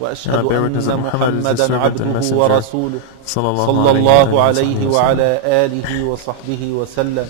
وأشهد أن محمدا عبده ورسوله صلى الله, صلى الله عليه وعلى آله وصحبه وسلم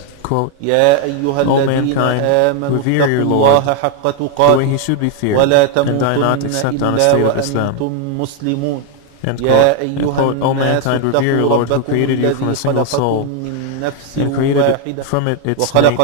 يا أيها الذين آمنوا اتقوا الله حق تقاته ولا تموتن إلا وأنتم مسلمون And quote, and quote, O mankind, revere your Lord who created you from a single soul and created from it its mate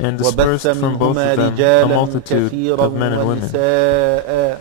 and dispersed from both of them a multitude of men and women.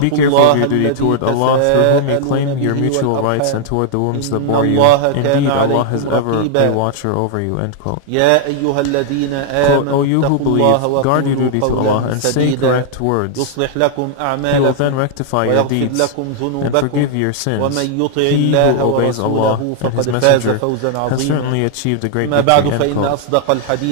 Be careful of your duty toward Allah through whom you claim your mutual rights and toward the wombs that bore you. Indeed, Allah has ever a watcher over you. End quote. quote o you who believe, guard your duty to Allah and say correct words. He will then rectify your deeds and forgive your sins. He who obeys Allah and His Messenger has certainly achieved a great victory. End quote.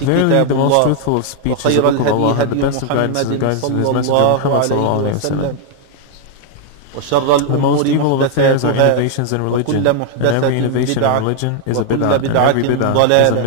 Verily, the most truthful of speech is the book of Allah and the best of guidance is the guidance of His Messenger Muhammad sallallahu alayhi wa sallam. وشر الأمور محدثاتها وكل محدثة بدعة وكل بدعة ضلالة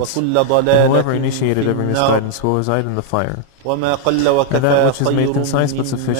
وكل ضلالة في النار. وما قل وكفى خير مما كثر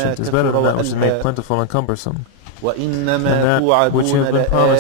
وإنما توعدون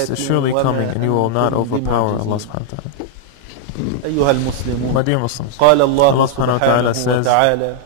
لآت وما أنتم أيها المسلمون قال الله سبحانه وتعالى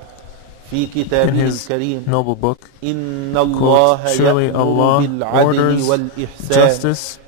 في in كتابه His الكريم noble book, إن الله surely يأمر Allah بالعدل orders والإحسان justice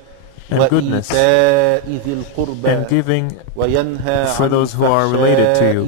and goodness and giving, for those who are related to you.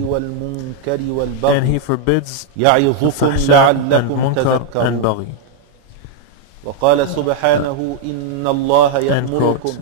الفحشاء and He forbids fahsha and munkar and baghi. وقال سبحانه إن الله. يأمركم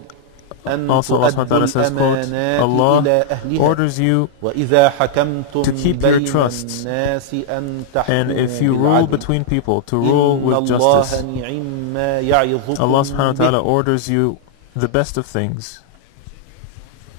أن Also Allah subhanahu wa تؤدوا ta'ala says, quote, الأمانات Allah إلى أهلها orders you, وإذا حكمتم to keep your بين trusts. الناس أن and تحكموا if you rule بالعدل between people, to rule إن with الله justice. نعم ما يعظكم Allah subhanahu wa ta'ala به orders you the best of things.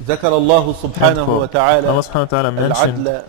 ذكر الله End سبحانه quote. وتعالى Allah subhanahu wa ta'ala mentioned العدل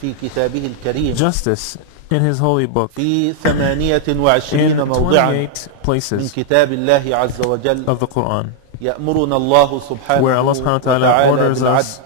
في كتابه الكريم justice in His holy book في 28 in موضعا 28 من places كتاب الله عز وجل of the Quran, يأمرنا الله سبحانه where Allah subhanahu wa ta'ala وتعالى orders بالعدل us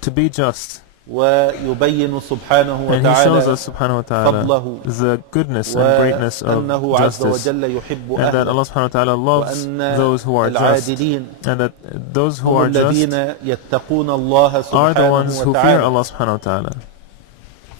to be just. ويبين سبحانه And He shows وتعالى us subhanahu wa ta'ala فضله the goodness and greatness of وأنه عز justice. وجل يحب And that أهله Allah subhanahu wa ta'ala loves وأن those who are just. العادلين And that those who هم are just الذين يتقون الله are the سبحانه ones who fear وتعالى Allah subhanahu wa ta'ala.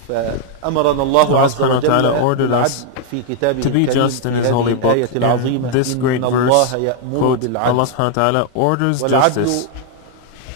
فأمرنا الله Allah عز subhanahu wa وجل ta'ala ordered us بالعدل في كتابه to be الكريم just in في His هذه holy book. الآية العظيمة In this great إن verse, الله يأمر quote, بالعدل Allah subhanahu wa ta'ala orders والعدل justice.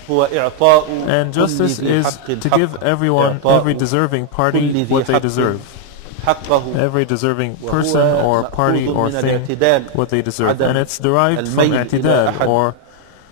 هو إعطاء And كل justice ذي is حق to الحق give everyone, إعطاء every deserving كل party ذي what they حق deserve. حقه Every deserving وهو person or party مأخوذ or من thing الاعتدال what they deserve. عدم And it's derived from الميل إلى i'tidal أحد or,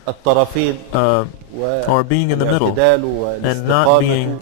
الطرفين uh, و or being in the middle الاعتدال and not والاستقامة being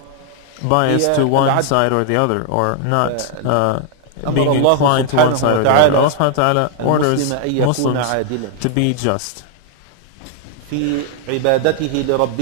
biased to one side or the other or not uh, being inclined to one side or the other. Allah subhanahu wa ta'ala orders Muslims to be just.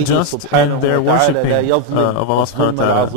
Just in their worshipping uh, of Allah subhanahu wa ta'ala.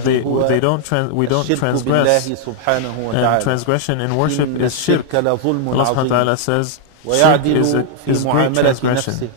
They, they don't trans, we don't transgress. And transgression in worship is shirk. Allah subhanahu wa ta'ala says shirk is, a, is great transgression.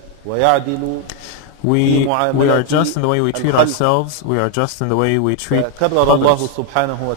We, we are just in the way we treat ourselves. We are just in the way we treat others,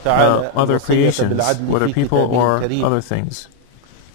uh, other creations, whether people or other things.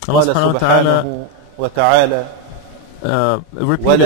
Allah subhanahu wa ta'ala uh, repeated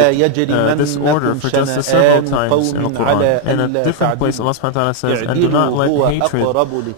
uh, this order for just several times in the Quran. In a different place, Allah subhanahu wa ta'ala says, And do not let hatred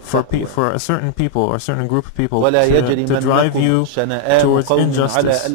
for, for a certain people or a certain group of people to, to drive you towards injustice.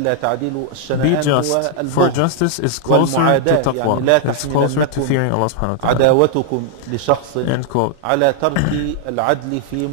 Be just, for justice is closer to taqwa. It's closer to fearing Allah subhanahu wa ta'ala. End quote.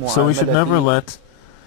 So we should never let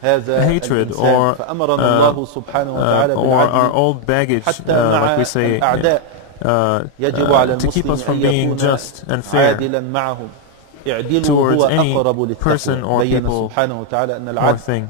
hatred الإنسان or, فأمرنا uh, الله سبحانه uh, وتعالى or our بالعدل old baggage, حتى uh, مع like we say, الأعداء uh, يجب uh, على to keep us المسلم from أن being يكون just and fair عادلا معهم اعدلوا towards هو any أقرب person للتقوى or بين people سبحانه وتعالى أن or العدل thing.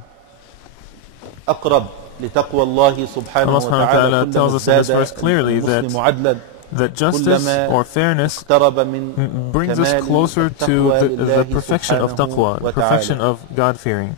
أقرب لتقوى الله سبحانه Allah subhanahu wa وتعالى ta'ala tells كلما us in this ازداد verse clearly that المسلم عدلا that justice كلما or fairness اقترب من m- brings us كمال closer to التقوى the, the لله perfection of سبحانه taqwa, وتعالى. perfection of God fearing.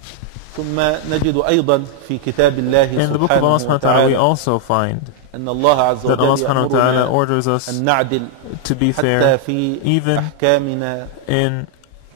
ثم نجد أيضا في كتاب الله Allah سبحانه ta'ala, we وتعالى also find أن الله عز Allah وجل subhanahu wa ta'ala يأمرنا orders us أن نعدل to be حتى fair في even أحكامنا in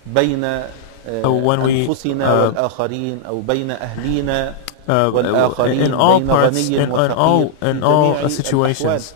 بين آه، when we, أنفسنا uh, والآخرين أو بين أهلينا uh, والآخرين in all بين parts, in, in all, in all situations.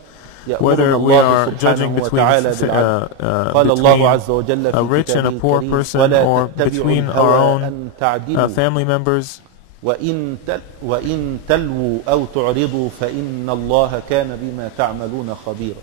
Whether we are judging between, uh, uh, قال between a rich and a poor person or between our own uh, family members, وإن, وإن تلووا أو تعرضوا فإن الله كان بما تعملون خبيرا.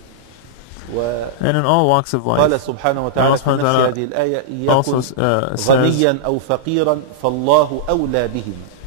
and in all walks of life. سبحانه وتعالى Allah في نفس هذه الآية يكن uh, says, غنيا أو فقيرا فالله أولى بهما.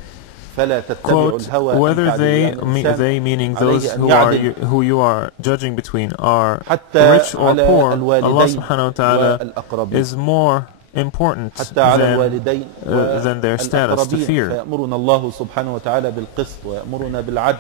quote, الهوى أن whether تعدلوا. they, يعني me, الإنسان they meaning عليه those أن who are يعدل you, who you are judging between are حتى rich or على poor, Allah الوالدين subhanahu wa ta'ala والأقربين is more important حتى على than الوالدين uh, than their status to والأقربين fear. فيأمرنا الله سبحانه وتعالى بالقسط ويأمرنا بالعدل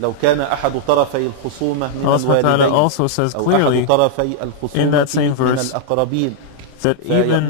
لو كان أحد طرفي الخصومة من Allah subhanahu wa ta'ala الوالدين also says أو clearly أحد طرفي in that الخصومة same من verse الأقربين that even,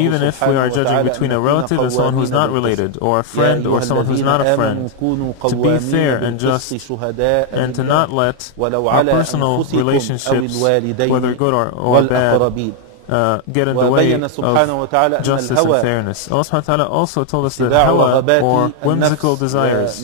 even if we are judging between a relative and someone who's not related, or a friend or someone who's not a friend, to be fair and just, and to not let our personal relationships, whether good or, or bad, uh, get in the way of justice and fairness. Allah subhanahu wa ta'ala also told us that hawa, or whimsical desires,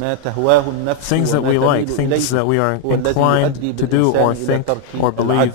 things that we like, things that we are inclined to do or think or believe,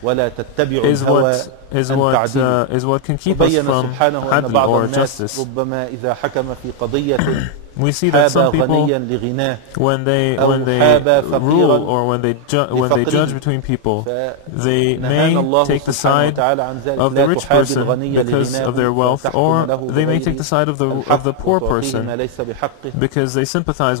ولا تتبعوا is الهوى what is أن what تعدلوا uh, is what can keep us وبين from سبحانه أن adl بعض or الناس justice. ربما إذا حكم في قضية We see that حاب some people غنيا لغناه when they أو when they حاب فقيراً rule or when they ju- when they لفقره. judge between people, they فنهانا may الله take the سبحانه side وتعالى عن ذلك of the لا rich تحاب person الغني because لغناه of their wealth, فتحكم or له they may بغير take the side of the of الحق the poor وتعطيه ما person ليس بحقه because they sympathize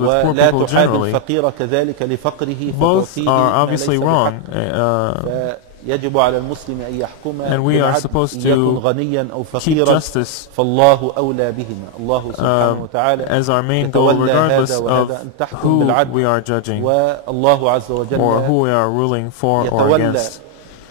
with poor ولا people تحاب generally. الفقير كذلك لفقره Both فتعطيه are ما obviously ليس wrong, بحقه. uh, يجب على المسلم أن يحكم بالعدل يكن غنيا أو فقيرا فالله أولى بهما. الله سبحانه وتعالى as هذا وهذا أن تحكم بالعدل. والله عز وجل يتولى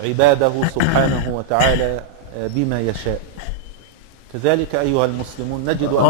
عباده سبحانه وتعالى آه، بما يشاء. كذلك أيها المسلمون نجد أن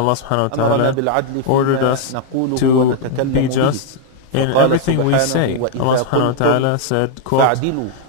الله سبحانه وتعالى أمرنا بالعدل فيما نقوله ونتكلم به. In everything we say, Allah subhanahu wa ta'ala said, quote,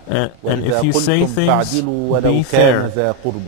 and, if you say things, be fair,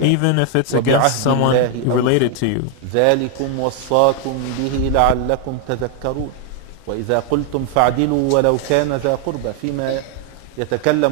even if it's against someone related to you.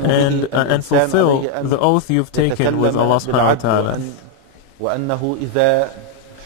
And, uh, and fulfill the oath you've taken with Allah subhanahu wa ta'ala.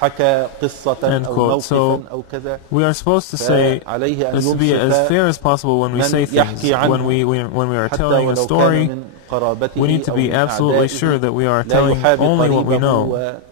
وأن وأنه إذا حكى قصة End أو quote. موقفا So, أو كذا We are supposed to say فعليه أن this to be as ينصف fair as possible when we من say things. يحكي عنه When we, we when we are حتى telling a ولو كان story, من قرابته we need to أو be من absolutely أعدائه sure that we are لا telling يحابي only what we قريبه know.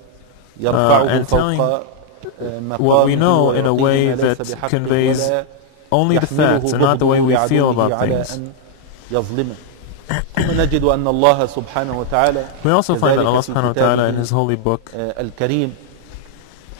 ويرفعه and telling فوق what we مقامه know in a ويعطيه way ما ليس that بحقه conveys ولا only the يحمله facts and not the way we بغضه feel لعدوه about على things. أن يظلمه ثم نجد أن الله سبحانه وتعالى We also find that كذلك Allah في subhanahu wa ta'ala in كتابه His holy book آه، الكريم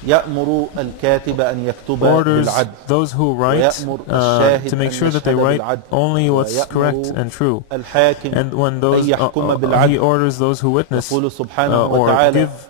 يأمر الكاتب أن يكتب orders بالعدل those who write ويأمر uh, الشاهد to make أن sure that they يشهد write بالعدل only what's ويأمر correct and true. الحاكم And when those أن uh, يحكم uh, بالعدل. He orders those who witness يقول uh, سبحانه or وتعالى give آمرا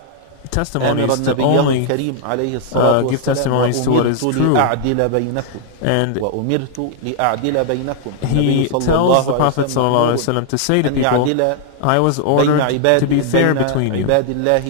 testimonies to only uh, give testimonies to what is true. And he tells the Prophet ﷺ to say to people, I was ordered to be fair between you.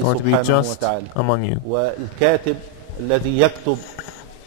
or to be just among you.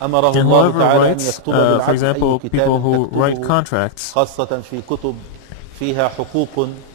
And whoever writes, uh, for example, people who write contracts,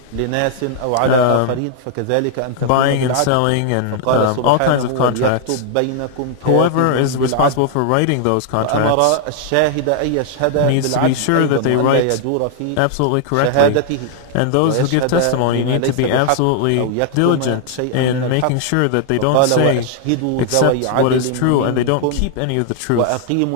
خاصة في كتب فيها حقوق لناس أو على Um, آخرين فكذلك أن تكون buying and بالعدل selling and فقال um, all kinds سبحانه of contracts. وليكتب بينكم Whoever كاتب is بالعدل. responsible for writing those contracts وأمر الشاهد أن يشهد needs to be بالعدل sure that أيضا they وأن لا write يجور في absolutely correctly. شهادته And those who give ويشهد testimony بما need to ليس be بحق absolutely أو يكتم diligent شيئا من in الحق. making sure that they don't وقال say وأشهدوا except ذوي what is عدل true and they don't منكم keep any of the truth. وأقيموا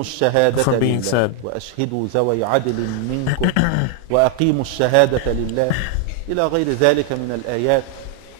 الشهادة from being لله said. وأشهدوا ذوي عدل منكم وأقيموا الشهادة لله إلى غير ذلك من الآيات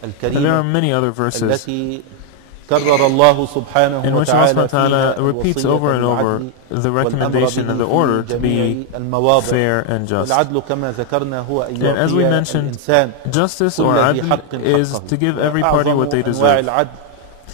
And there are الكريمة many other verses التي كرر الله سبحانه in which Allah وتعالى subhanahu wa ta'ala فيها repeats الوصية over and over بالعدل the والأمر recommendation and the به order في to جميع be المواضع fair and just. والعدل كما ذكرنا هو أن And as we يعطي mentioned, الإنسان Justice كل or ذي adl حق is حقه to give every party وأعظم what they أنواع deserve. العدل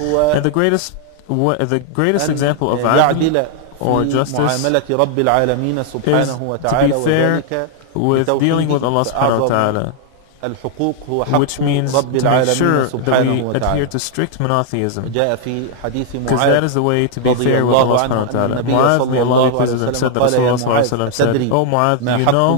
هو And the greatest, wa- the greatest أن example of adl يعدل or في justice معاملة رب العالمين سبحانه وتعالى to be fair وذلك with dealing with Allah subhanahu wa ta'ala, الحقوق هو حق which means to make sure that we adhere to strict monotheism. because that is the way to be fair with Allah subhanahu wa ta'ala. Mu'adh may Allah be pleased with him said that Rasulullah said O Mu'adh you know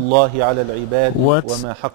what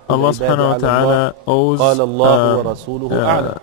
Allah subhanahu wa ta'ala owes uh,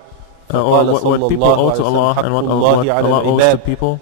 uh, or what, what people owe to Allah and what Allah, what Allah owes to people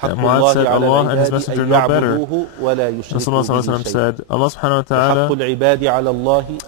that said Allah and His Messenger know better. Rasulullah said, Allah subhanahu wa ta'ala,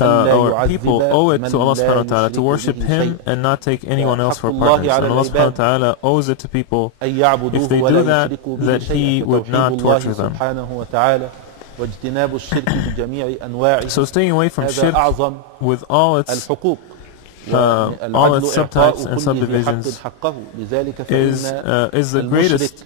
uh, people owe it to Allah subhanahu wa ta'ala to worship Him and not take anyone else for partners. And Allah subhanahu wa ta'ala owes it to people, if they do that, that He would not torture them. So staying away from shirk with all its uh, all its subtypes and subdivisions is, uh, is the greatest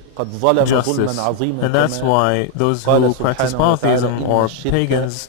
justice. And that's why those who practice polytheism or pagans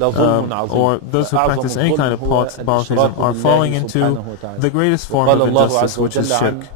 um, or those who practice any kind of polytheism are falling into the greatest form of injustice, which is shirk.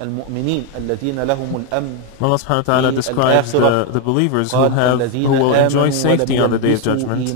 المؤمنين الذين لهم الأمن Allah subhanahu wa ta'ala describes the, the believers who have who will enjoy safety on the day of judgment,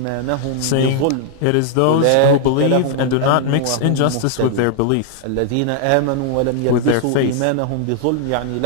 saying, It is those who believe and do not mix injustice with their belief, with their faith. يعني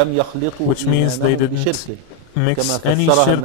which means they إيمانهم didn't mix any shirk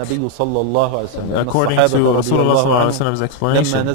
according to Rasulullah Wasallam's explanation.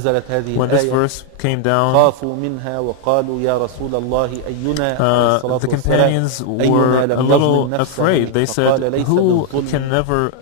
When this verse came down, uh, the companions were a little afraid. They said, who can never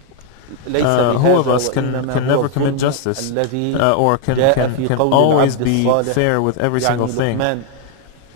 uh, who of us can, can never commit justice uh, or can, can, can always be fair with every single thing?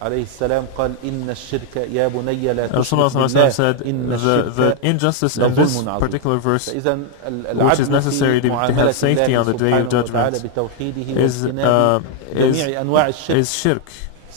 لقمان عليه السلام قال إن الشرك يا بني لا Rasulullah تشرك sallallahu alaihi بالله wasallam said, إن the, the الشرك injustice in لظلم this عظيم. particular verse فإذا ال- which is العدل necessary في to, to معاملة have safety الله on the day of سبحانه وتعالى judgment بتوحيده is, واجتناب uh, is, جميع أنواع الشرك is shirk.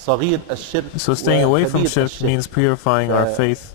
صغير الشرك So staying away from وكبير shirk الشرك. means purifying our ف- faith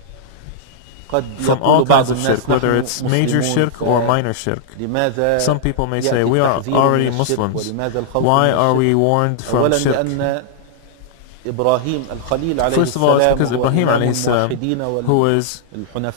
قد from يقول all بعض kinds of الناس shirk, whether نحن it's major مسلمون، shirk or ف- minor shirk. لماذا Some people may say, يأتي we are التحذير already من الشرك Muslims. ولماذا الخوف Why من are الشرك؟ we warned from أولا shirk? First of all, it's because Ibrahim alayhi salam, who is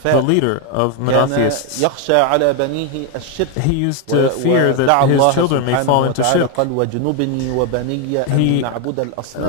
the leader of monotheists, he used to fear that his children may fall into shirk. He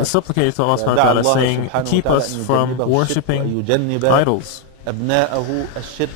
supplicated to Allah saying, keep us from worshipping idols. أبناءه الشرك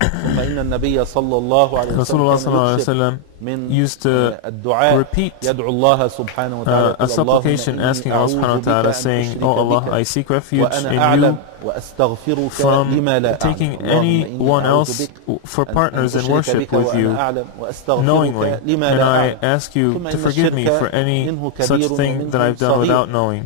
ثم إن النبي صلى الله عليه Rasulullah وسلم sallallahu alaihi كان يكثر wasallam من used to الدعاء repeat يدعو الله سبحانه وتعالى uh, a يقول supplication اللهم asking إني Allah subhanahu wa أعوذ ta'ala بك أن saying, أشرك Oh Allah, بك I seek refuge وأنا in أعلم you وأستغفرك from لما لا أعلم taking اللهم إني anyone أعوذ else بك for أن- partners أن in أشرك worship بك with وأنا you أعلم knowingly. وأستغفرك لما And لا I أعلم ask you ثم to إن forgive me الشرك for any منه such كبير thing that ومنه I've done صغير. without knowing.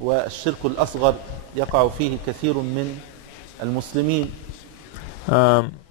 والشرك الأصغر يقع فيه كثير من المسلمين Um,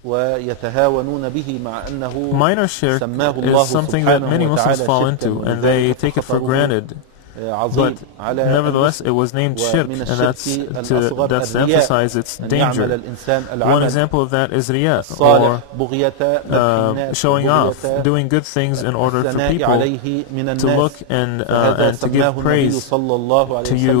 ويتهاونون به مع أنه minor shirk سماه الله is something that سبحانه many Muslims وتعالى fall شركاً into and ولذلك they take it for فخطره granted. عظيم But على nevertheless, it was named shirk, ومن and that's الشرك to, الأصغر that's to الرياء emphasize its أن يعمل danger. الإنسان One العمل example of that is riyah, الصالح or بغية مدح uh, الناس showing off, وبغية doing good things in order for الثناء people عليه من to الناس look and, uh, فهذا and to سماه give النبي praise. صلى الله عليه to you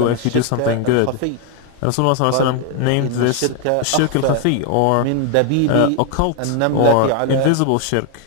وسلم if you do الشرك something good. Rasulullah ﷺ named this shirk al-khafi or uh, occult or invisible shirk.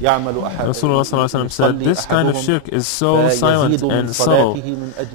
Rasulullah ﷺ said, this kind of shirk is so silent and subtle.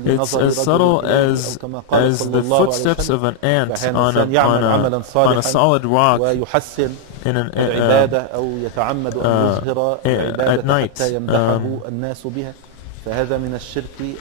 It's as subtle as, as the footsteps of an ant on a, on a, on a solid rock in an, uh, uh, at night. Um, فهذا من الشرك ال-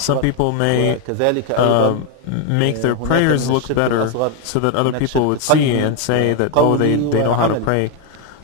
some الأصغر people may وكذلك أيضا um, make their هناك prayers من look الشرك better الأصغر so that other هناك people شرك would see قلبي and say that, oh, they, قولي they know how to وعملي. pray,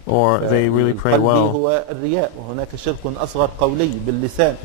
or they really pray القلبي well. هو الرياء وهناك شرك أصغر قولي باللسان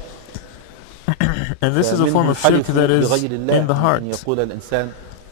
And this is a فمنه form of shirk الحلف that is بغير الله in the أن heart.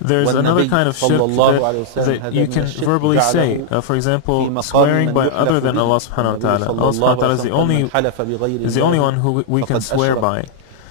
يقول الإنسان There's another والنبي kind of صلى shirk الله عليه that, وسلم that هذا you من can الشرك verbally say. جعله Uh, for في example, مقام swearing من by يحلف other than به. Allah subhanahu wa النبي ta'ala. صلى Allah الله subhanahu wa ta'ala عليه is the وسلم only من حلف بغير is the only الله one who we can فقد swear أشرك. by.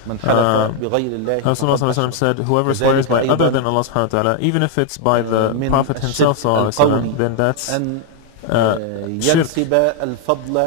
من حلف Uh, بغير الله Rasulullah فقد ﷺ أشرك. said, whoever swears by other than Allah subhanahu wa ta'ala, even if it's by the من Prophet himself الشرك sallallahu alayhi wa sallam, القولي then that's أن uh, آه، shirk. ينسب الفضل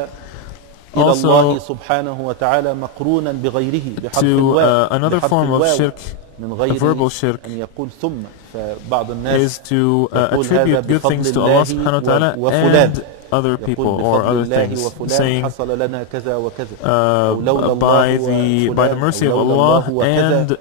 إلى Also, الله سبحانه وتعالى مقرونا بغيره بحرف to الواو uh, another بحرف form of الواو shirk, من a غير verbal shirk, أن يقول ثم فبعض الناس is to uh, يقول attribute هذا good things بفضل to Allah الله subhanahu wa ta'ala وفلان. and other people يقول or بفضل other الله things, وفلان saying حصل لنا كذا وكذا uh, أو لولا by الله the by the وفلان mercy of أو لولا Allah الله وكذا and uh,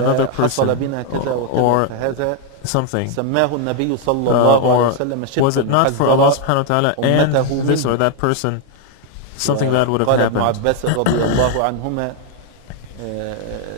another حصل person بنا كذا وكذا or فهذا something. سماه النبي صلى Uh, الله عليه or وسلم was it شركا not for Allah محذرا subhanahu wa ta'ala and أمته this منه. or that person, something that would have قال ابن happened.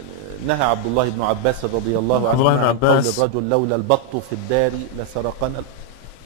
الله آه، نهى عبد الله بن عباس رضي الله الله بن عن قول عباس. الرجل لولا البط في الدار لسرقنا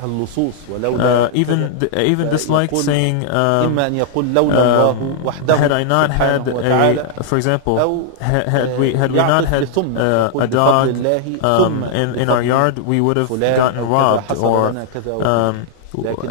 اللصوص ولولا Uh, even th- even disliked يقول saying, um, إما أن يقول لولا الله um, وحده had I not had a, for example, had we had we not had uh, a dog الله um, in in our yard, we would have gotten robbed, or um,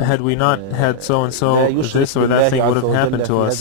had we not had so and so this or that thing would have happened to us.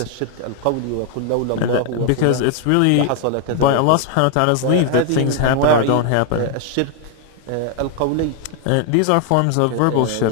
and because it's really by Allah subhanahu wa ta'ala's leave that things happen or don't happen. uh, these are forms of verbal shirk.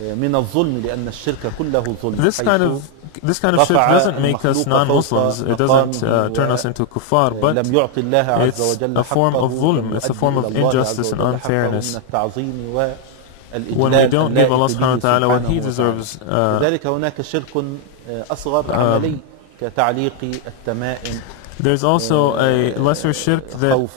وهو من الشرك الأصغر الذي لا يخرج عن ملة الإسلام لكنه آه، من الظلم لأن الشرك كله ظلم This kind حيث of this kind of shirk رفع doesn't make us المخلوق non-Muslims. فوق It doesn't uh, مقامه turn us into kuffar, آه، but لم يعطي الله عز it's وجل a form حقه of ظلم. It's a لم form يؤدي of إلى الله عز injustice and وجل حقه unfairness. من التعظيم والإجلال when we don't give اللائق Allah به subhanahu wa ta'ala what He سبحانه وتعالى. deserves, uh, لذلك هناك شرك آه، أصغر عملي كتعليق التمائم there's also a lesser shirk that خوف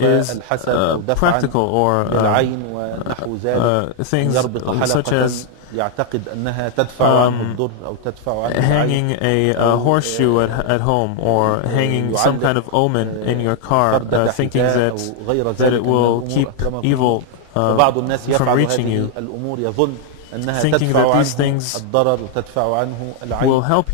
is الحسد uh, أو دفعا practical or uh, بالعين ونحو ذلك uh, things يربط such حلقة as يعتقد أنها تدفع عنه um, الضر أو تدفع عنه العين hanging a, a horseshoe at, at home or hanging some kind of omen in your car, فردة uh, thinking حذاء that أو غير that ذلك it من will الأمور keep أكرمكم evil uh, فبعض الناس from يفعل reaching هذه you, الأمور يظن أنها thinking تدفع that these عنه things الضرر وتدفع عنه العين will help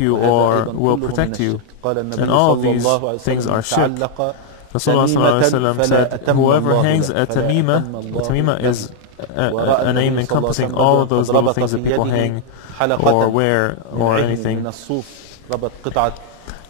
you وهذا or أيضا will كله من protect you. الشرك. قال النبي And all صلى these الله عليه things وسلم are shirk. تعلق Rasulullah sallallahu alaihi wasallam فلا said, أتم whoever الله hangs له. a فلا tamima, أتم a الله tamima له. is uh, uh, a, name encompassing all of those little things that people hang or wear or anything.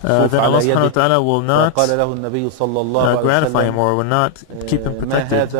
Uh, then Allah subhanahu wa ta'ala will not uh, gratify him or will not keep him protected.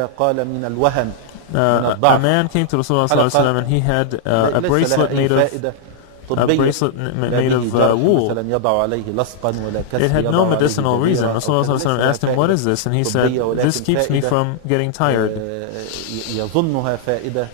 Uh, a man came to Rasulullah and he had uh, a bracelet made of a طبية bracelet n- لا made به of uh, جرح wool. مثلا يضع عليه لصقا ولا كسر It had يضع no عليه medicinal جبيرة reason. أو Rasulullah كذا. sallallahu alaihi wasallam ليس asked him, لها "What فائدة is this?" And he said, طبية ولكن "This keeps me فائدة from getting tired." آه، ي- يظنها فائدة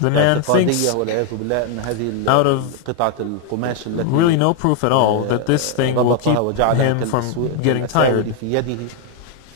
The man thinks اعتقادية والعياذ بالله أن هذه ال- out of قطعة القماش التي really no proof at all that this thing will keep ربطها وجعلها him كالأسو- from getting كالأساور tired. في يده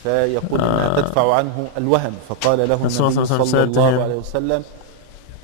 فيقول انها تدفع عنه الوهن فقال له النبي Rasul sallallahu alaihi wasallam صلى said to الله him, عليه وسلم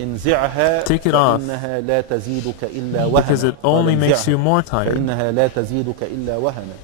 انزعها Take it off, فإنها لا تزيدك إلا because وهنا it only makes you more tired. فإنها لا تزيدك إلا وهنا.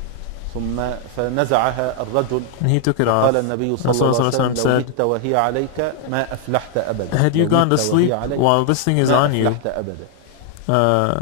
ثم فنزعها الرجل. And he took it قال off. النبي صلى الله عليه وسلم لو said, مت وهي عليك ما أفلحت أبدا. Had you لو gone to مت وهي sleep عليك while this thing is ما on you, أفلحت أبدا.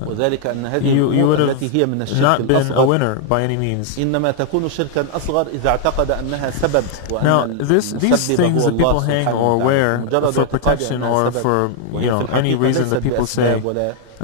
وذلك أن هذه you, you الأمور would التي هي من have الشرك not been a الأصغر winner by any means. إنما تكون شركا أصغر إذا اعتقد أنها سبب وأن Now, this, these المسبب things هو that people الله hang سبحانه or وتعالى. wear مجرد for اعتقاد protection أنها or سبب for وهي you know في any الحقيقة reason that ليست people say, بأسباب ولا uh,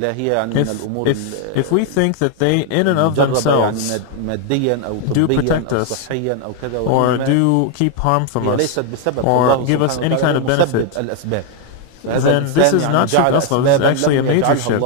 لا هي يعني من if الأمور if ال- if we think that they in and of مجربة يعني themselves ماد- ماديا أو do طبيا protect أو us صحيا أو كذا or وإنما do keep harm from هي us, ليست بسبب or فالله give us سبحانه any وتعالى kind of هو مسبب benefit, الأسباب then this is not shirk aslan, this is actually a major shirk.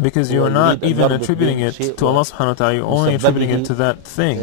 Because you are not even attributing it to Allah subhanahu wa ta'ala, you're only attributing it to that thing.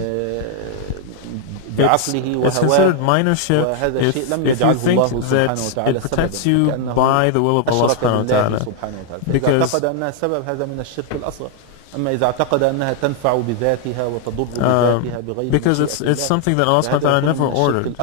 It's, it's considered minor shirk if, if you think that it protects you by the will of Allah subhanahu wa ta'ala. Because أما إذا اعتقد أنها تنفع بذاتها وتضر بذاتها بغير because it's, it's something that Allah subhanahu wa ta'ala never ordered.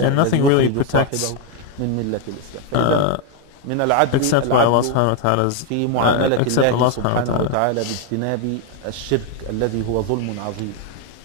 and nothing really protects من ملة الإسلام فإذا Uh, من العدل except العدل wa ta'ala's, في uh, معاملة الله سبحانه. وتعالى باجتناب الشرك الذي هو ظلم عظيم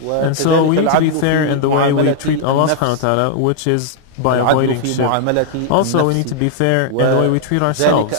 And so we need to be fair in the way we treat Allah subhanahu wa ta'ala, which is by avoiding shirk. Also, we need to be fair in the way we treat ourselves.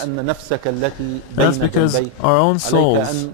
That's because our own souls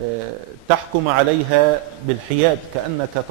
آه،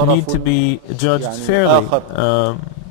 need to be judged يعني fairly. Um,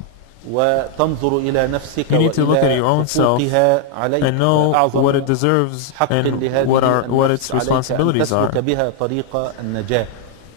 وتنظر إلى نفسك You need to look at your وإلى own self حقوقها عليك and know فأعظم what it deserves حق and لهذه what are what النفس its عليك أن responsibilities تسلك are. بها طريق النجاة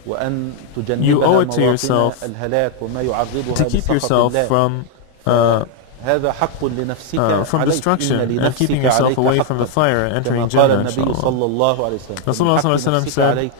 وأن You تجنبها owe it to مواطن yourself الهلاك وما يعرضها To keep لسخط yourself الله from uh, هذا حق لنفسك uh, from عليك destruction إن and keeping لنفسك yourself عليك away from حقا the fire and كما entering قال Jannah, النبي inshallah. صلى الله عليه وسلم رسول الله فمن صلى الله عليه حق وسلم نفسك said, عليك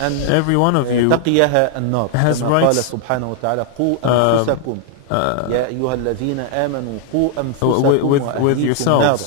أن Every one of you تقيها النار has كما قال rights, سبحانه وتعالى قوا uh, أنفسكم uh, يا أيها الذين آمنوا قوا أنفسكم وأهليكم نارا.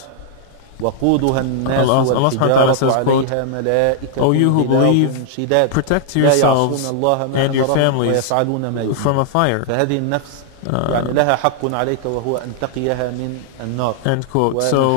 وقودها الناس والحجارة says, quote, عليها ملائكة O you who believe, شداد Protect yourselves الله ما and your families ويفعلون ما from a fire. فهذه النفس Uh, يعني لها حق عليك وهو أن تقيها من النار End quote. So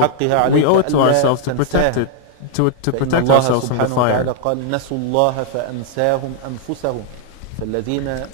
we owe it to ourselves to protect it, to, to protect الله ourselves from the fire. قال نسوا الله فأنساهم أنفسهم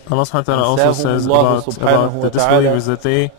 Allah subhanahu also says about, about the disbelievers that they,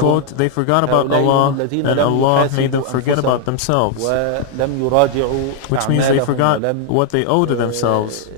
quote, they forgot about Allah and Allah made them forget about themselves, which means they forgot what they owe to themselves,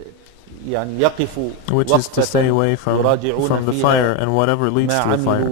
which is to stay away from, from the fire and whatever leads to the fire.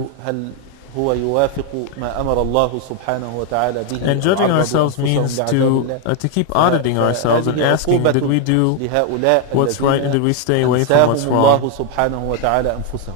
عملوا هل هو يوافق ما أمر الله سبحانه وتعالى به And judging أو عرضوا ourselves أنفسهم means لعذاب to, الله. uh, to keep auditing ourselves and فهذه asking, عقوبة did we do لهؤلاء what's right and الذين did we stay away from what's أنساهم wrong? الله سبحانه وتعالى أنفسهم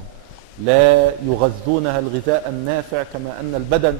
لا يغذونها الغذاء النافع كما أن البدن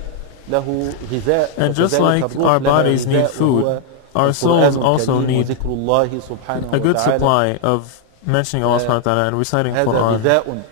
له غذاء And just وكذلك like الروح our لها bodies need غذاء food, وهو Our القرآن souls also الكريم need وذكر الله سبحانه a good وتعالى supply of mentioning Allah Uh, subhanahu wa ta'ala and reciting هذا Quran. غذاء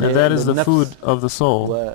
And that is the للنفس food of the soul.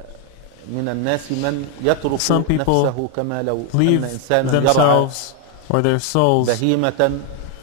ومن الناس من يترك Some people نفسه كما لو أن Leave إنسانا يرعى themselves or their souls بهيمة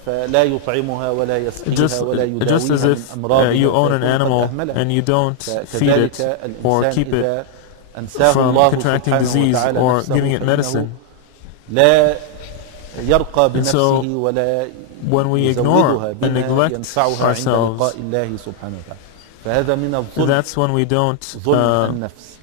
فلا يطعمها ولا يسقيها just, ولا just as يداويها if من uh, أمراضها you own an فيكون قد animal أهملها. and you don't feed فكذلك it or الإنسان keep it إذا أنساه from الله contracting سبحانه disease وتعالى or نفسه giving it فإنه medicine. لا يرقى so, بنفسه ولا when we ignore يزودها and بما neglect ينفعها عند ourselves, لقاء الله سبحانه وتعالى فهذا من الظلم that's when we don't ظلم uh, النفس كذلك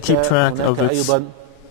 keep track of its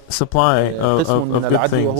supply of, of, of good things.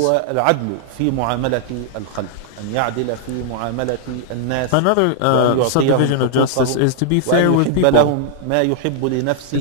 Another uh, subdivision of justice is to be fair with people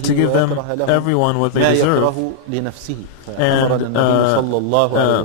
to give them everyone what they deserve. And uh,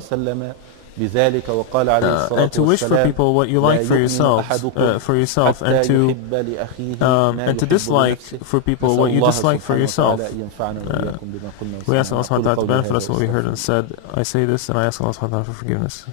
صلى الله عليه uh, وسلم بذلك وقال عليه uh, الصلاة and to wish for والسلام people what you لا like for يؤمن yourself, أحدكم uh, for yourself, حتى and to يحب لأخيه um, ما and to يحب dislike لنفسه. for people نسأل what you الله dislike for سبحانه yourself. وتعالى أن ينفعنا وإياكم بما قلنا We ask Allah وسمعنا. subhanahu wa ta'ala to أقول benefit قولي us what we هذا heard and said. I say this and I ask Allah subhanahu wa ta'ala for forgiveness.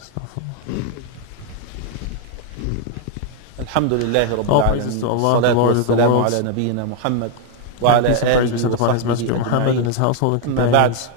الحمد لله رب All praises العالمين to Allah, the الصلاة Lord of the والسلام worlds. على نبينا محمد And وعلى peace and praise be آله sent upon His Messenger وصحبه Muhammad and أجمعين His household and أما بعد companions.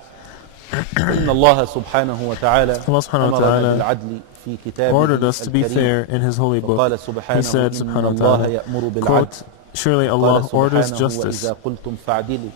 إن الله سبحانه وتعالى Allah subhanahu wa أمرنا ta'ala بالعدل في كتابه ordered us to be الكريم fair in His holy book. وقال سبحانه said, إن سبحانه الله وتعالى, يأمر بالعدل Quote, Surely قال Allah orders سبحانه justice. وإذا قلتم فاعدلوا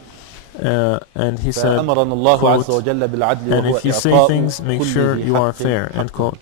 Uh, and He said, فأمرنا الله quote, عز وجل بالعدل And وهو if you say إعطاء things, make كل sure ذي you are حق fair. End حقه. quote.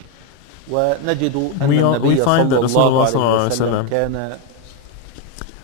ونجد أن We all- النبي we find صلى that الله Rasulullah صلى الله عليه عليه وسلم وسلم كان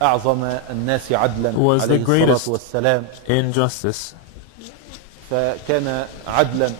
أعظم الناس عدلا was the عليه الصلاة greatest والسلام In justice. فكان عدلا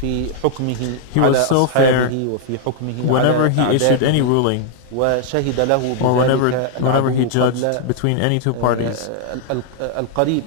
في حكمه He was على so أصحابه وفي حكمه Whenever على he issued any أعدائه ruling, وشهد له or whenever, بذلك whenever he العدو judged قبل between any two parties, آه، ال- ال- القريب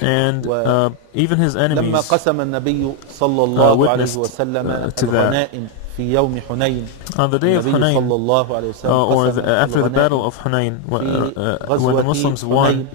and و- uh, even his لما enemies, قسم النبي صلى الله عليه witnessed, وسلم uh, to that. الغنائم في يوم حنين on the day of النبي Hunayn, صلى الله عليه وسلم uh, or قسم the, after the الغنائم battle of Hunayn, wh- في uh, uh, when the غزوة Muslims حنين won,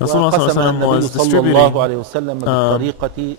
Rasulullah وقسم SAW النبي was صلى الله distributing عليه وسلم بالطريقة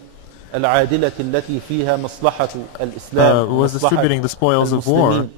العادلة التي فيها مصلحة uh, الإسلام was ومصلحة distributing the spoils of war, المسلمين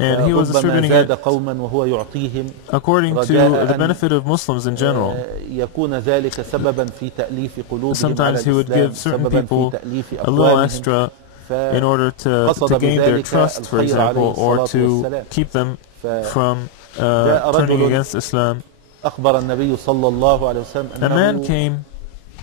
and he was فربما distributing زاد it قوما وهو يعطيهم according to رجاء the أن- benefit of Muslims in general. آه، يكون ذلك سببا في تأليف قلوبهم على Sometimes he would الإسلام give certain سببا في people تأليف A little أقوامهم extra ف- in order to, قصد to gain their بذلك trust, for الخير عليه example, or الصلاة to والسلام. keep them ف- from uh, جاء turning رجل against Islam. أخبر النبي صلى الله عليه وسلم A man أنه came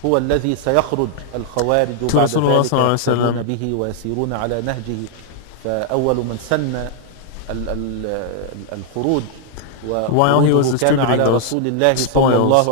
هو الذي سيخرج الخوارج بعد رسول الله ذلك صلى الله عليه وسلم. به ويسيرون على نهجه فأول من سن ال- ال- الخروج while he was distributing those spoils.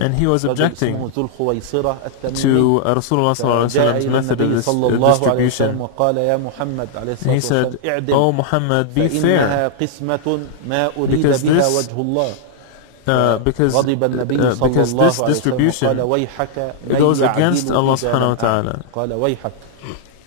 And he was objecting to uh, Rasulullah's method of this of uh, distribution. He said, O oh Muhammad, be fair, because this uh, because, uh, because this distribution goes against Allah subhanahu wa ta'ala.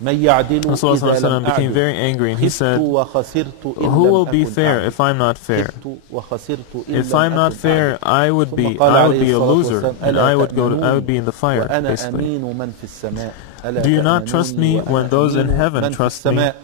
Rasulullah إذا sallallahu alaihi لم wasallam became أعدل very angry and he خفت said, وخسرت إن "Who لم will be أكن fair أعدل. if I'm not fair? خفت وخسرت إن If لم I'm not أكن fair, أعدل. I would ثم be قال I would عليه be a الصلاة loser والسلام and ألا I would go to, I تأمنوني would be in the fire وأنا basically." أمين من في السماء ألا Do you not trust تأمنوني me وأنا when those in أمين heaven من في trust me? السماء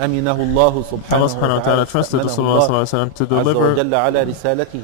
أمنه الله سبحانه Allah subhanahu wa ta'ala وتعالى trusted فأمنه Rasulullah الله sallallahu alaihi wasallam to عز deliver وجل على رسالته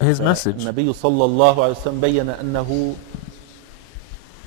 his message. النبي صلى الله عليه وسلم بين أنه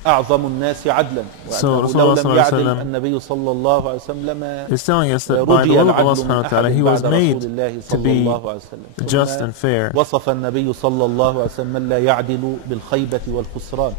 أعظم الناس عدلا. So لو لم يعدل وسلم النبي صلى الله عليه وسلم He's telling us that by the will of Allah subhanahu wa ta'ala, he was made to صلى be الله عليه وسلم. just and fair. وصف النبي صلى الله عليه وسلم لا يعدل بالخيبة والخسران.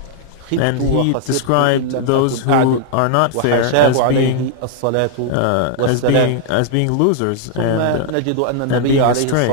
And he described those who are not fair as being uh, as being as being losers and uh, أن being astray.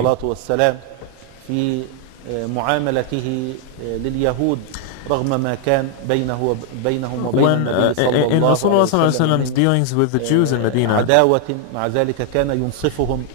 في آه، معاملته آه، لليهود. رغم ما كان بينه وبينهم وبين النبي uh, صلى الله عليه وسلم dealings with the Jews in آه، Medina. عداوة مع ذلك كان ينصفهم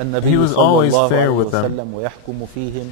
النبي آه، صلى الله عليه وسلم ويحكم فيهم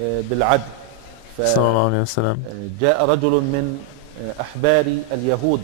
بالعدل. صلى الله عليه وسلم. جاء رجل من آه، أحبار اليهود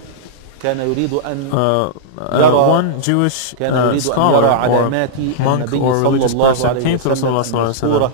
كان يريد أن يرى uh, uh, one Jewish uh, كان يريد أن يرى علامات النبي صلى الله عليه وسلم المذكورة.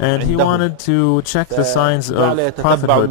And he wanted to check the signs of prophethood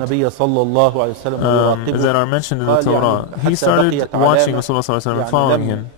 um, that are mentioned in the Torah. He started watching Rasulullah and following him.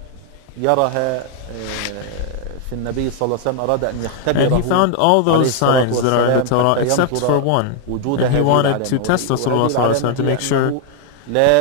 And he found all those signs that are in the Torah except for one. And he wanted to test Rasulullah to make sure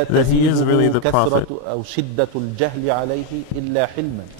that he is really the prophet.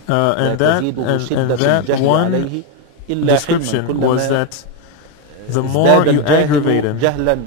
Uh, and that, and, and that one description كلما was that the more ازداد you aggravate الجاهل him, جهلا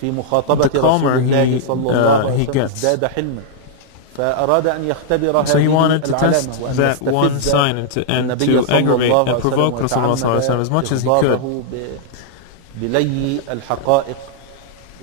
في مخاطبة the calmer رسول الله he, صلى الله uh, عليه he وسلم gets. ازداد حلما فأراد أن يختبر So he هذه wanted to العلامة test وأن that one يستفز sign and to, and النبي to صلى aggravate الله and عليه provoke وسلم Rasulullah sallallahu alaihi wasallam as much as he could. إغضابه ب- بلي الحقائق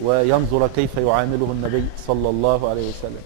وينظر كيف يعامله النبي صلى الله عليه وسلم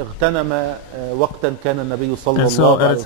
اغتنم آه، وقتا كان النبي صلى الله عليه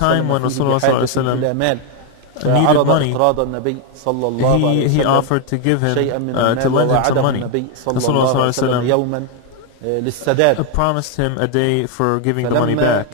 وسلم فيه إلى مال فعرض إقراض النبي uh, صلى الله عليه وسلم شيئا من المال ووعده النبي صلى الله عليه وسلم يوما آه، للسداد. promised him a day for giving the money back.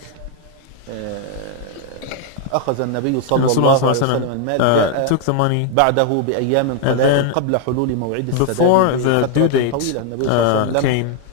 آه، أخذ النبي صلى الله عليه وسلم المال uh, جاء took the money. بعده بأيام قلائل قبل حلول موعد السداد. before يعني the due date uh, came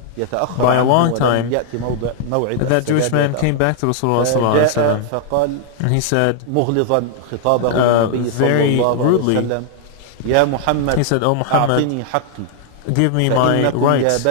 by a long time that Jewish man came back to Rasulullah and he said uh, very rudely he said O Muhammad give me my rights.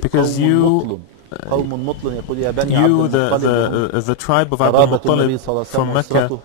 because you uh, you, the, the, the tribe of Abdul Muttalib from Mecca.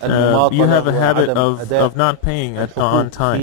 Uh, you have a habit of, of not paying at, on time.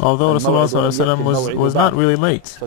Although Rasulullah was, was not really late. Uh,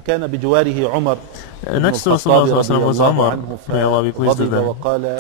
next to Rasulullah was Umar, may Allah be pleased with him.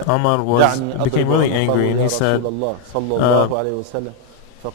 Umar was, became really angry and he said, uh,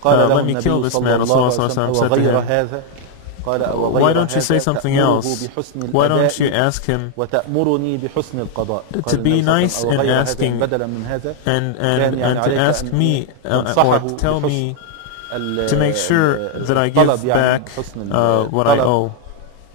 uh let me kill this man. Rasulullah said to him, why don't you say something else? why don't you ask him To be nice and هذا asking and and يعني and to ask me uh, or to tell me to make sure that I give يعني back uh, what I owe.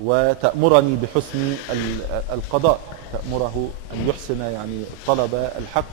وتأمرني بحسن ال- القضاء. تأمره أن يحسن يعني طلب الحق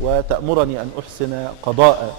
وتأمرني أن أحسن قضاء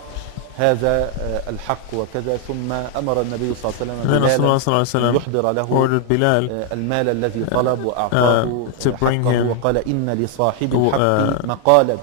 هذا الحق وكذا ثم أمر النبي صلى الله عليه وسلم بلال صلى الله عليه وسلم يحضر له بلال المال الذي طلب وأعطاه uh, حقه وقال إن لصاحب الحق مقالا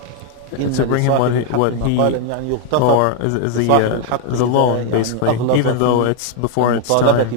to bring him what he, what he or the, uh, the loan basically even though it's before its time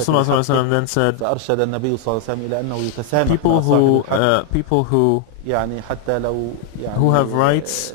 Rasulullah then said people who uh, people who who have rights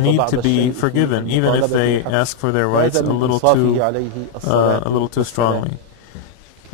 need بعض to be الشيء في forgiven even if المطالبة they بالحق. ask for their rights هذا a من little إنصافه too عليه uh, الصلاة a little too والسلام. strongly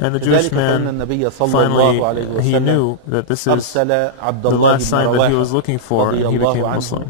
and the Jewish كذلك فإن man النبي صلى الله finally عليه he وسلم knew that this is أرسل عبد the الله last بن sign that he رواحة was looking for رضي and he الله became عنه Muslim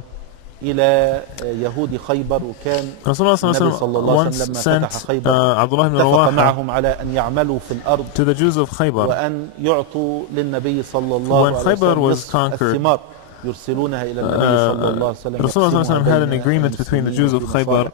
إلى يهود خيبر وكان Rasulullah sallallahu النبي alaihi صلى wasallam الله عليه once وسلم لما sent فتح خيبر uh, Abdullah ibn اتفق Rawaha معهم على أن يعملوا في الأرض to the Jews of Khaybar. وأن يعطوا للنبي صلى الله When عليه Khaybar وسلم was نصف conquered, الثمار يرسلونها إلى النبي Uh, صلى الله عليه وسلم Rasulullah sallallahu alaihi wasallam had an يقسمها agreement بين between the المسلمين Jews of وفي Khaybar مصالح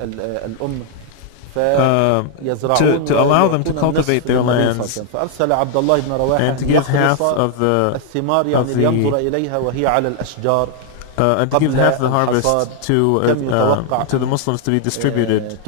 ال- الأمة uh, فيزرعون to, to allow them to ويعطون cultivate النصف their للنبي صلى الله عليه lands وسلم. فأرسل عبد الله بن رواحة and to give half ليخلص of the الثمار يعني of the- لينظر إليها وهي على الأشجار uh, and to give قبل half the الحصاد harvest to uh, كم يتوقع uh, to the Muslims to be distributed.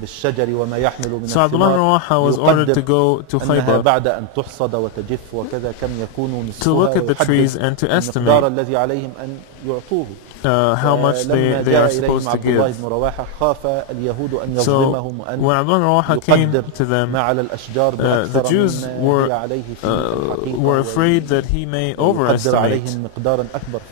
بالشجر وما يحمل من So Abdullah ibn الثمار Rawaha was ordered to go to أنها Khaybar بعد أن تحصد وتجف وكذا كم يكون to look نصفها at the ويحدد trees and to المقدار estimate الذي عليهم أن يعطوه uh, how much لما they, they جاء are supposed إليهم to عبد الله give. بن رواحة خاف اليهود أن So يظلمهم when وأن Abdullah ibn Rawaha came يقدر to them, ما على الأشجار the بأكثر Jews مما were, هي عليه في uh, الحقيقة were afraid that he may ويقدر overestimate عليهم مقدارا أكبر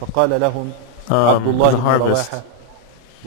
فقال لهم um, عبد الله the بن harvest.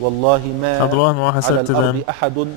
رواحة والله ما Abdullah ibn Rawaha على said to الأرض them, أحد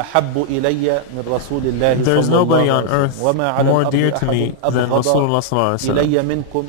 أحب إلي من رسول الله There is صلى الله nobody عليه on وسلم earth وما على more الأرض dear to أحد me than أبغض Rasulullah sallallahu alaihi wasallam. إلي منكم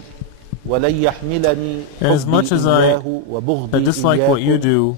ولن يحملني As حبي much as I- إياه I وبغضي dislike what you إياكم do,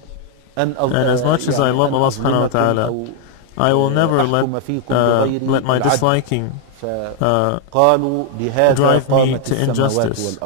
أن أظ- and as much as I love أن Allah subhanahu wa أظلمكم ta'ala, أو I will never let أحكم فيكم uh, بغير let my العدل. disliking uh, فقالوا بهذا drive me قامت to السماوات injustice.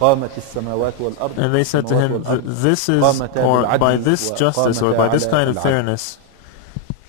والأرض بهذا قامت السماوات والأرض And they said to السماوات him, "Th- والأرض this is, قامتا or بالعدل by this justice, or by this وقامتا kind of على العدل. fairness,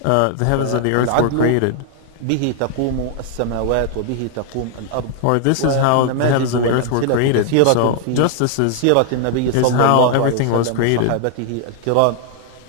uh, the heavens and the earth were العدل created. به تقوم السماوات وبه تقوم الأرض Or this is how the heavens and the earth were created. So justice is سيرة النبي is صلى how الله عليه everything was وسلم created. وصحابته الكرام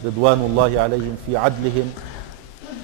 رضوان الله عليهم في عدلهم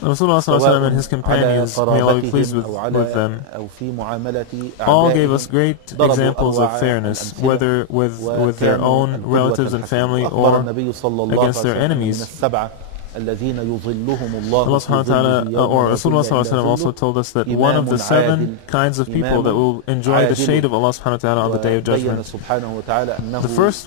Rasulullah sallallahu alaihi wasallam سواء and his على companions, may Allah be pleased قرابتهم with, أو with على them, أو في معاملة all gave أعدائهم us great ضربوا examples of أروع fairness, الأمثلة whether with, with their وكانوا own القدوة relatives and الحسنة. family وأخبر or النبي صلى الله عليه against their وسلم enemies. من السبعة الذين يظلهم الله Allah في subhanahu wa ta'ala, ظله uh, يوم or لا Rasulullah ظل sallallahu alaihi إلا wasallam also ظله. told us that one of the إمام seven عادل. kinds of people that إمام will enjoy the عادل. shade of Allah subhanahu wa ta'ala on the day of وبين judgment. سبحانه وتعالى أنه The first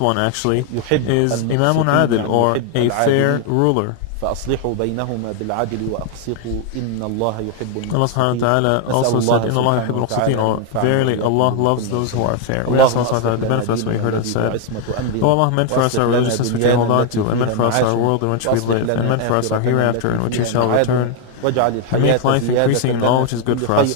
one actually يحب is المقسطين Imamun يعني Adil or يحب a fair العادلين. ruler. فأصلحوا بينهما بالعدل وأقسطوا إن الله يحب Allah subhanahu wa المقسطين ta'ala نسأل also الله said, إن الله سبحانه يحب وتعالى المقسطين, أن or ينفعنا verily وإياكم Allah بكل loves those who are fair. We ask اللهم Allah subhanahu wa ta'ala أصلح to لنا benefit us what we heard and ديننا said. الذي عصمة أمرنا O Allah, meant for us وأصلح our لنا religiousness which we دنيانا hold on التي to, and meant فيها for us our معاشنا world in which we وأصلح live, and لنا meant for us our آخرتنا hereafter in التي which we فيها shall معادنا return. And make life increasing in all which is good for us,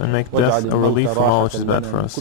and make death a relief from all which is bad for us.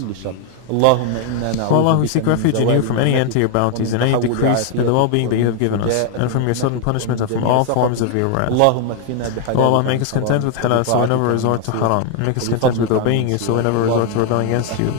O Allah, we seek refuge in you from any end to your bounties, and any decrease in the well-being that you have given us, and from your sudden punishment and from all forms of your wrath. O Allah, make us content with halal so we never resort to haram, and make us content with obeying you so we never resort to rebelling against you,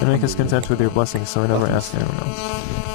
and make us content with your blessings so we never ask anyone else.